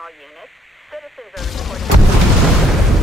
all units. Citizens are reporting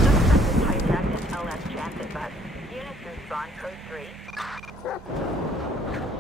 suspected hijacked an LS transit bus. Units respond code 3.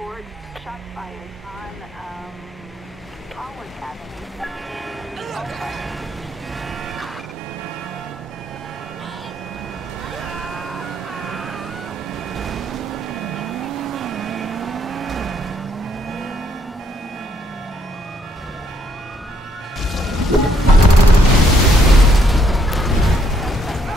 record shots fired on um, Collins Avenue.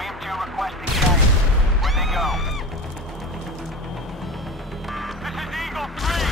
Requesting guidance. Where'd they go? This is Eagle 3!